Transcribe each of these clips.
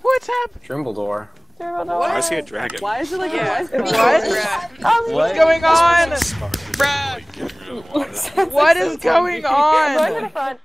What's happening? Dumbledore. Why is he a dragon? Why is it like Yeah. a life What? What's going on? Spark is Bruh. like getting rid of water. What is going Going to the on?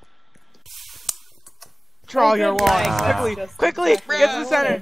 Draw your Good line quickly, quickly. just- Get to the center.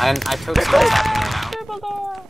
And I took what's happening right now. Dumbledore.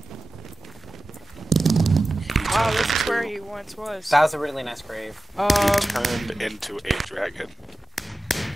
Wow, this is where he once was. That was a really nice grave. Um, Turned into a dragon.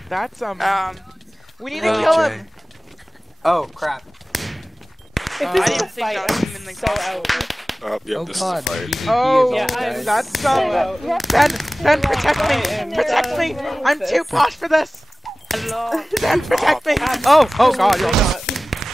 That's um. Um, We need to Oh, kill Jay. him. Oh crap. If Uh, this I is didn't a think fight, was I'm even the so out. Oh, yep, Oh this god, is a fight. Oh, is Yeah, all, I'm guys. that's so some. Ben, Ben, protect me, protect me. uh, I'm too posh for this. hello. Ben, protect me. Oh, oh god, you're not.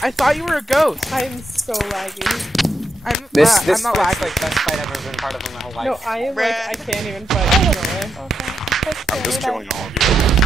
I thought you were a ghost. I'm so laggy. I'm. This uh, this I'm not fight's lagging. like best fight I've ever been part of in my whole life. No, I am like, I can't even fight. No way. Okay. I'm just killing all of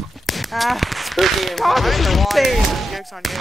you. Ah, Spooky and God, this is insane. Jokes on you.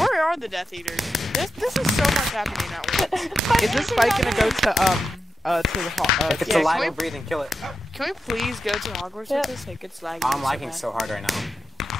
Where are the Death Eaters? This this is so much happening at once. Is this fight gonna go to um uh to the ho- uh? If it's Yeah, alive can we- or breathing, kill it. Can we please go to Hogwarts Yep. with this? Like it's lagging. I'm so lagging bad. so hard right now.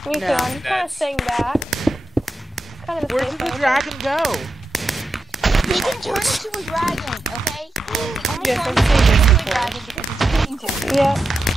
Me too. No. I'm kind of staying back. Kind of Where did the zone. dragon go? He can turn into a dragon, okay? He Yes, I'm seeing this into a dragon because he's turning to.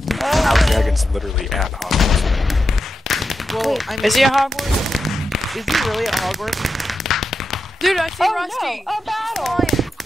Yeah. Our Oh, dragon's literally at Hogwarts. Well, I mean, Is he at Hogwarts? is he really at Hogwarts? Dude, I see oh Rusty. no, a battle.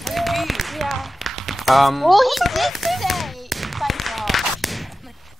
MVP. Yeah. Um, Well, he did say fight dog.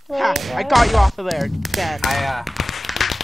Wait, Ha, I what? got you off of there, Ben. I uh,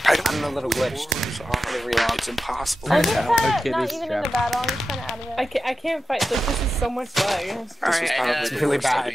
I don't I'm a little glitched. Wars are- It's impossible I'm just kind of not is even in the battle. I'm just kind of out of I can't, I can't fight. Like, this is so much lag. This was Alright, probably uh, really worst bad.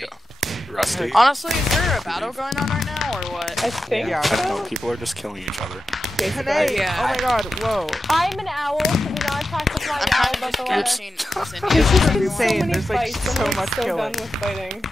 Idea. Rusty. Honestly, is there a battle going on right now or what? I think Yeah. I don't know, people are just killing each other. Basically. Yeah. Oh my god, whoa. I'm an owl, so do not attack with my I'm owl kind of just this in This here is for everyone. insane. many There's, like, fights, so I'm much so killing. done with fighting.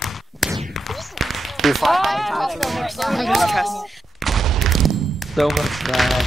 you fly five I times gotta go in next a row. one. Yes. So much lag.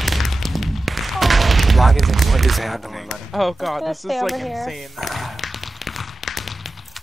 Lag is What is Oh, happening? Oh god, this is like insane.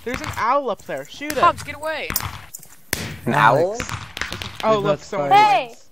There's an owl up there. Shoot it. Hobbs, get away. An owl? Oh Good look, luck someone. fighting. Hey! wins.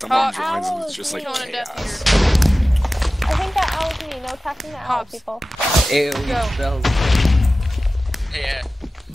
Someone Uh, joins and owl it's is just like Killing a Death chaos. I think that owl's me. No attacking the owl, Hobbs. people. AoE Go. spells. Yeah.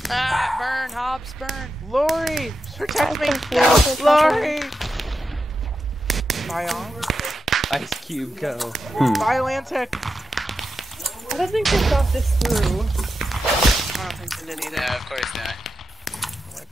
Ah, burn, Hobbs, burn. Lori, protect me. I'm confused with Lori. Bion. Ice Cube go. Biolantic. I don't think they thought this through. I don't think they did either. No, of course not.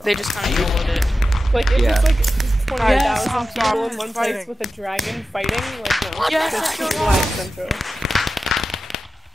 They just kind of yelled it. Like, if Yeah. it's like 20,000 Yes, people in one place with a dragon fighting, like, no. Yes, This I killed is one. live central.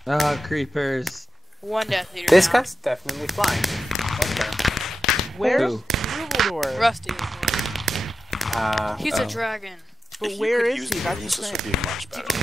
Ah, creepers. One Death Eater. This now. guy's definitely flying. Okay. Where's Who? Rusty. Uh, He's Oh. a dragon. But If you where could is use he? That's runes, this insane. would be much better.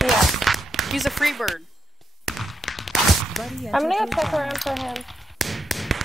Yeah. He's a free bird. I'm gonna go check around for him.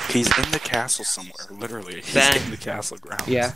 He's in the castle somewhere, literally. He's Ben. in the castle grounds. Yeah.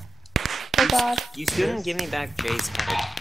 Oh god. You still didn't give me back Jay's card.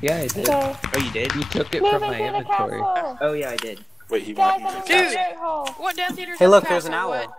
Yeah, I did. Okay. Oh, you did? You took it from my inventory. Oh, yeah, I did. Wait, he Guys, went I'm into the the Dude. dirt. What Death Eaters? Hey, look, there's an owl. What?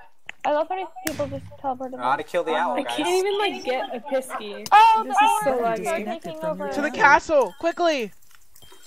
I love how many people just teleported. I ought to kill the owl, guys. I can't even, like, get a pisky. Oh, This the is so orange laggy. over. To the castle, quickly.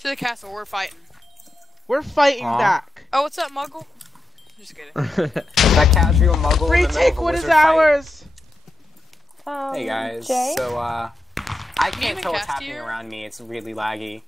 To the castle. We're fighting. We're fighting Aw. back. Oh, what's up, Muggle? Just kidding. That casual muggle in the middle Retake what is ours. Um, Hey guys, Jay? so uh, I can't tell what's happening you? around me. It's really laggy.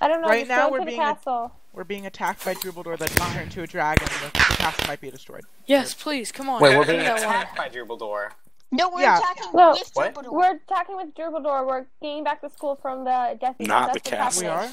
I don't know. Right now we're being castle. We're being attacked by Dumbledore that turned into a dragon. The, the castle might be destroyed. Yes, please. Come on. Wait, we're being Give me attacked by Dumbledore. No, we're Yeah. attacking No. with What? Dumbledore. We're attacking with Dumbledore. We're getting back to school from the Death Eaters. Not That's the castle. We are.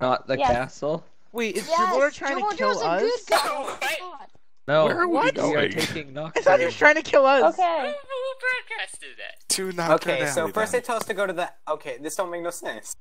Not the Yes. castle. Wait, is Yes, Dumbledore trying to Dumbledore's kill a us? good guy. Oh my God. No. Where are we We are going? taking I Knockturn. thought he was trying to kill us. Okay. Who broadcasted that? To Knockturn Okay, so Alley, first then. they tell us to go to the. Okay, this don't make no sense.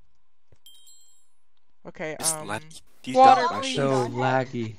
Okay, Just um, let these Water, dumb please. So laggy.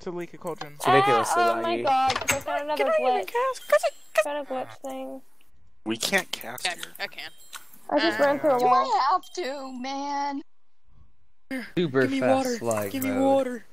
to Leaky Cauldron. It's ridiculously Ah, oh my laggy. god, I found another Can I even glitch. cast? Cause I, Found a glitch thing. We can't cast yeah, here. I can. I just ran through a wall. Do. I have to, man? Super Give me fast water. slide Give me mode. water.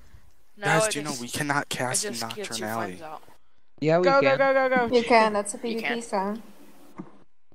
No, Guys, it do you know just, we cannot it cast in just gets Knockturn your Alley? friends out. Yeah, we Go, can. go, go, go, go. You can, that's a You can. PvP zone.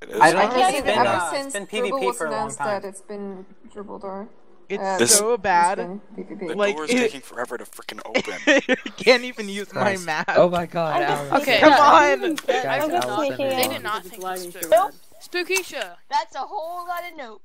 It is. I like Ever it. It's since, been, ever uh, since it's been Dribble PvP was for a long announced time. that it's been Dribble Door. It's Uh, This- so It's bad. been the PvP. like, door's it- taking forever to freaking open. you can't even use my Christ. map. Oh my god, I'm just- Alex. Okay. Come Yeah, on! I'm Guys, just Allison making is They it. did not on. think this through. Nope. Spookisha. That's a whole lot of nope.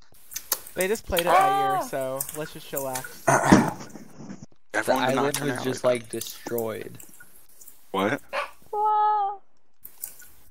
They just played it Ah. that year, so let's just chillax. The Everyone island was out. just like destroyed. What? Wow.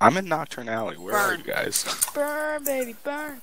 I'm in Knockturn Alley. Where are you guys? Burn, baby, burn.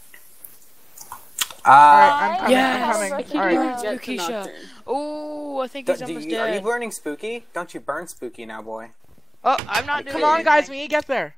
Uh, Alright, I'm coming, Yes. I'm coming. I keep Alright. hearing Get. Oh, I think he's do almost you, are you dead. burning Spooky? Don't you burn Spooky now, boy. Oh, I'm not doing Come on, guys, anything. we need to get there.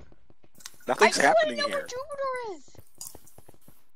Nothing's I just want to happening know here. where Jupiter is.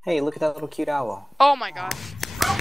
Hey, look at that little cute owl. Oh my gosh.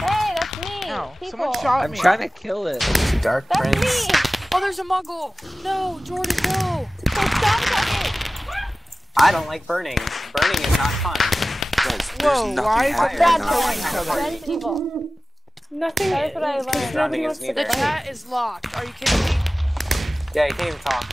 Hey, that's me. Ow, People. someone shot I'm me. trying to kill it. Dark That's Prince. me. Oh, there's a muggle. No, Jordan, no. So stop attacking. I don't like burning. Burning is not fun. Guys, Whoa, why is happening. That's killing each other. a evil. Nothing. That's what I learned. Nobody is neither. The chat is locked. Are you kidding me? Yeah, you can't even talk.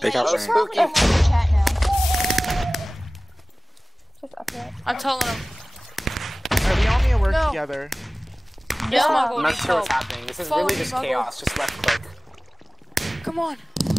They Yeah, got you're burned. probably in the chat now. Just up here. I'm telling him. Alright, we all need to work No. together. This Yeah. muggle I'm not sure what's help. happening. This is Follow really just Muggle. chaos. Just left click. Come on.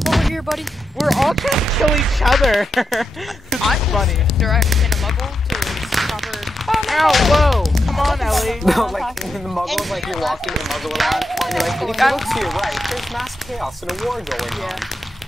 Over here, buddy. We're all trying to kill each other. this I'm is funny. directing a muggle to his proper. Oh, Ow, whoa! Come on, Ellie. No, like in the muggle, like you're walking the muggle around, and you're like, if you look to your right, there's mass chaos and a war going Yeah.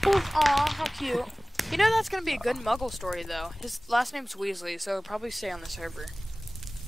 on. Aw, how cute. You know that's gonna be a good muggle story though. His last name's Weasley, so he'll probably stay on the server.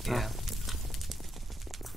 Yeah.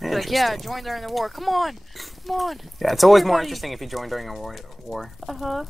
Like, yeah, join during the war. Come on, come on. Yeah, it's always more Everybody- interesting if you join during a war. war. Uh huh.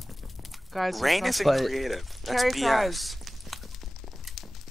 Guys, there's Rain isn't But- creative. That's Carry BS. fries.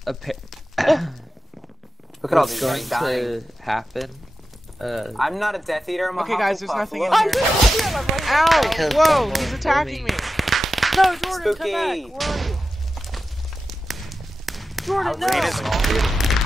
A Look at all these going guys dying. to happen? Uh, I'm not a Death Eater. I'm a Okay, guys, there's nothing Look. in I'm here. just here, my boy. Ow! Whoa, he's told attacking me. Me. No, Jordan, come back. Where are you? Jordan, no. Isn't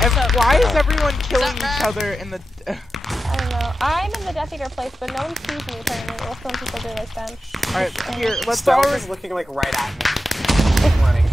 Ev- why is everyone killing that each rat? other in the? I don't know. I'm in the Death Eater place, but no one sees me apparently. Well, some people do like Ben. Alright, here, let's all. Stealth is looking like right at me. I'm running.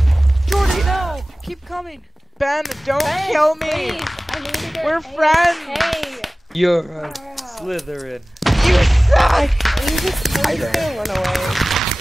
Jordan, no. Keep coming. Ben, don't Ben, kill me. please, I need to get We're hey, friends. Hey. you're a Wow. Slytherin. You suck. You just Hi I'm just run away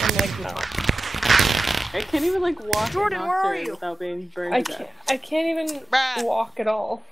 and like not. I can't even like walk. Jordan, where are you? Without being burned I can't. I can't even Bruh. walk at all.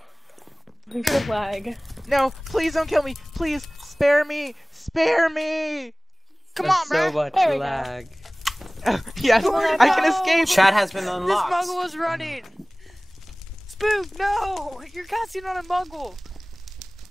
There's a lag. No, please don't kill me. Please spare me. Spare me. Come There's on, so bruh. much There we go. lag. yes, Jordan, I can escape. Chat has been unlocked. This unlocked. muggle is running. Spook, no. You're casting on a muggle.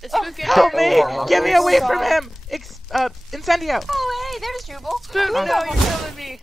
It's spooking. Help me. Oh, Get me oh, away God. from him. Ex- uh, Incendio. Oh, hey, there's Jubal. Spook, no, you're killing me.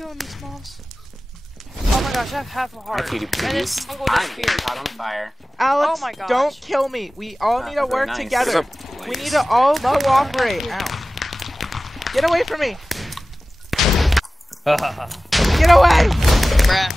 Killing me, Smalls. Oh my gosh, I have half a heart. cutie And this patooties. I'm getting caught on fire. Oh Alex, Oh my gosh. don't kill me. We all Not need to work nice. together. We need to all cooperate. Ow. Get away from me. Get away. Bruh.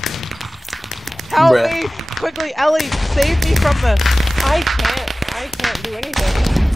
Help Bruh. me. Quickly, Ellie, save me from the. I can't. I can't do anything.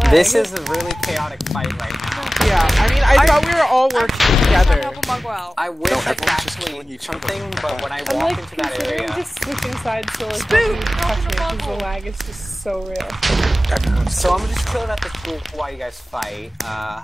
The. This is a really chaotic fight right now. Yeah, I mean, I thought we were all working Trying to together. help a muggle out. I wish No, I could everyone's just actually killing each other. something, but when I I'm walk like into that considering area, just switching sides so like Spook, nothing help touch the me because the lag is just so real. So I'm just chilling at the school while you guys fight. Uh,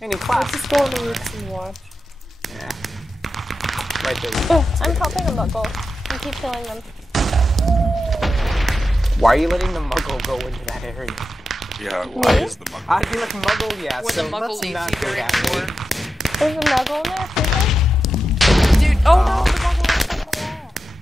any Let's class? just go on the roofs and watch. Yeah. Right there. Ugh, I'm helping a muggle and keep killing them. Why are you letting the muggle go into that area? Yeah, why is the muggle? I feel like muggle, yeah. When so the muggle let's leaves not you do that. war. There's a muggle in there, please. Dude, oh no, oh. the muggle is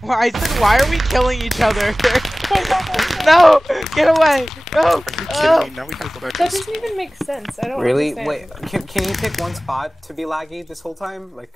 on. Well, I said, why are we killing each other? No, get away. No. Are you Oh. kidding me? Now we gotta go back to That the doesn't even make sense. I don't Really? understand. Wait, can, can you pick one spot to be laggy this whole time? Like,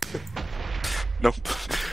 Nope.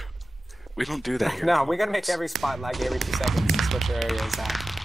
we don't do that here. no, we gotta make every spot laggy every two seconds to switch our areas at.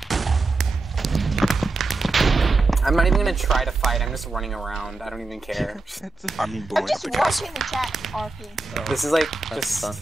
I'm not even gonna try to fight, I'm just running around. I don't even care. It's- I'm I'm blowing up just the castle. watching the chat RP. Oh. This is like, That's just fun.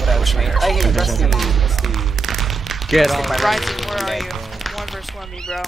what I was made. I give Rusty, Rusty. Get Skip on. my Rising, radio where are today. you? One versus one, me, bro.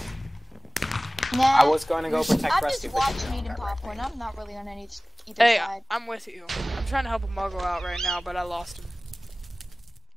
Nah. I was going to go protect I'm Rusty, just but watching eating popcorn. I'm not really on any either Hey, side. I'm with you. I'm trying to help a muggle out right now, but I lost him.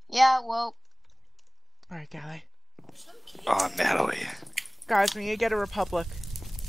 Yeah, well, Alright, Gally. Oh, Natalie. Guys, we need to get a republic.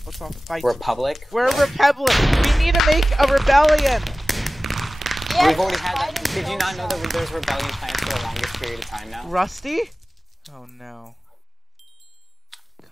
Let's all fight. Republic. We're a republic. We need to make a rebellion. yeah, We've already had that. Did you not know that there's rebellion plans for the longest period of time now? Rusty? Oh no. God.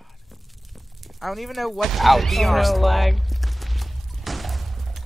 I don't even know what to Ouch. be on. No lag.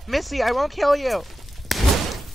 Missy, I won't kill you.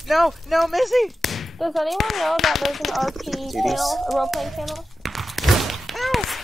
No, no, Missy. Does anyone know that there's an RP channel, a role-playing channel?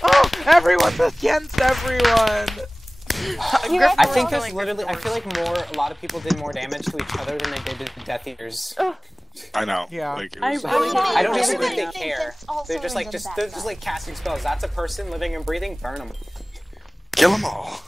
Ow. Oh, everyone's against everyone. You I think what? there's literally. I feel like more. A lot of people did more damage to each other than they did to the Death Eaters. I know. Yeah. Like, I was, really not- I don't even think they care. They're just like just they're just like casting spells. That's a person living and breathing. Burn them. kill them all.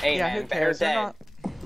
Hey Yeah, man, who they're cares? Dead. not-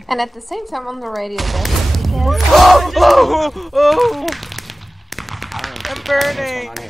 And at the same time on the radio, that's because Oh, oh, oh. I don't know. I'm I don't know what's burning.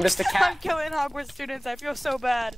Going on here. I'm just a I'm killing Hogwarts students. I feel so bad.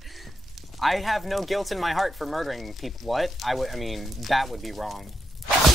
I have no guilt in my heart for murdering people. What? I would. I mean, that would be wrong.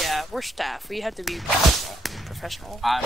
Yeah, we're staff. We have to be professional. I'm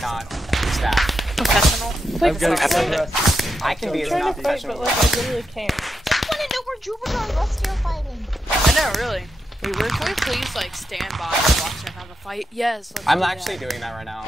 not staff. Professional. I'm getting Sorry. so rusty. I can be as not to fight, professional. but like I literally can't. just want to know where Jupiter and Rusty are fighting. I know, really. Wait, where can we please like stand by and watch them have a fight? Yes. Let's I'm do actually that. doing that right now.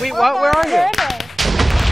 Wait, what? Where are you?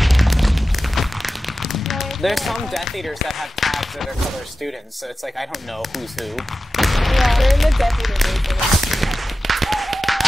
Are they? There's some Death Eaters that have tags that are color students, so it's like I don't know who's who. Yeah. They're in the Death Eater base.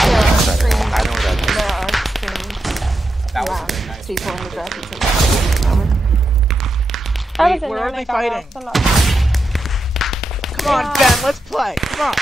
I know what that is. there are extreme That was loud very nice. people in the graphics. I Wait, where are and they fighting? off, so I'm not- Come on, Ben, let's play. Come on.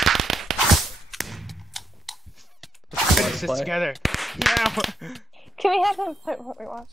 Let's finish this together. Yeah. Can we have them fight what we watch?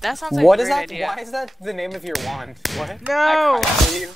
That sounds like What a is great that? idea. Why is that the name of your wand? What? No. I cried for you.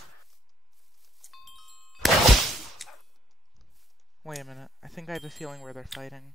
Wait a minute. I think I have a feeling where they're fighting.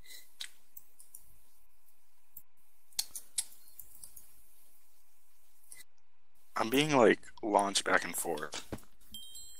I'm being like launched back and forth.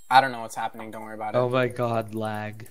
I don't know what's happening. Don't worry about it. Oh my god, lag.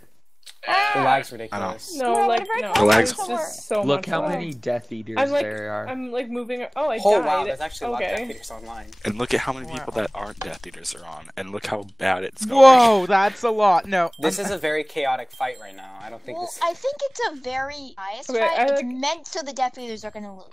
The lag's ridiculous. No, No, like no. it The lag's- just so Look much how fun. many Death Eaters I'm like, there are. I'm like moving. Oh, I Oh died. wow, there's actually a lot of okay. Death Eaters online. And look at how many people that aren't Death Eaters are on. And look how bad it's going. Whoa, that's a lot. No. This is a very chaotic fight right now. I don't think Well, this. I think it's a very biased Okay, fight. I It's meant so the Death Eaters are gonna lose.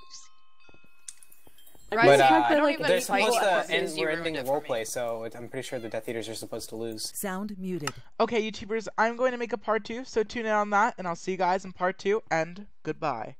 Right, But so uh, I don't like, even they're supposed to end. We're ending the for me. roleplay, so I'm pretty sure the Death Eaters are supposed to lose. Sound muted. Okay, YouTubers, I'm going to make a part two, so tune in on that, and I'll see you guys in part two, and goodbye.